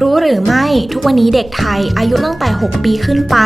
รู้หรือไม่ทุกวันนี้เด็กไทยอายุตั้งแต่ 6 ปีขึ้นไป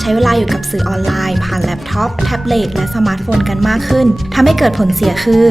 ใช้เวลาอยู่กับสื่อออนไลน์ ผ่านแล็ปท็อป แท็บเล็ตและสมาร์ทโฟนกันมากขึ้นทำให้เกิดผลเสียคือ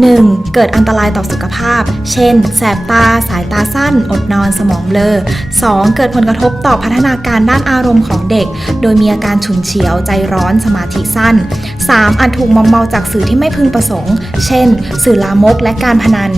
1. เกิดอันตรายต่อสุขภาพ เช่น แสบตา สายตาสั้น อดนอนสมองเบลอ 2. เกิดผลกระทบต่อพัฒนาการด้านอารมณ์ของเด็ก โดยมีอาการฉุนเฉียวใจร้อนสมาธิสั้น 3. อาจถูกมอมเมาจากสื่อที่ไม่พึงประสงค์ เช่น สื่อลามกและการพนัน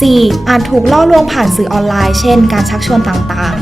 4. อาจถูกล่อลวงผ่านสื่อออนไลน์ เช่น การชักชวนต่าง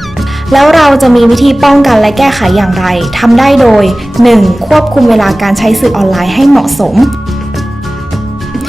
ๆแล้วเราจะมีวิธีป้องกันและแก้ไขอย่างไร ทำได้โดย 1. ควบคุมเวลาการใช้สื่อออนไลน์ให้เหมาะสม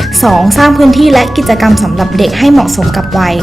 2. สร้างพื้นที่และกิจกรรมสำหรับเด็กให้เหมาะสมกับวัย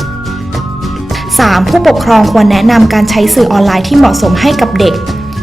3. ผู้ปกครองควรแนะนำการใช้สื่อออนไลน์ที่เหมาะสมให้กับเด็ก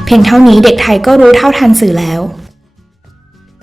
เพียงเท่านี้เด็กไทยก็รู้เท่าทันสื่อแล้ว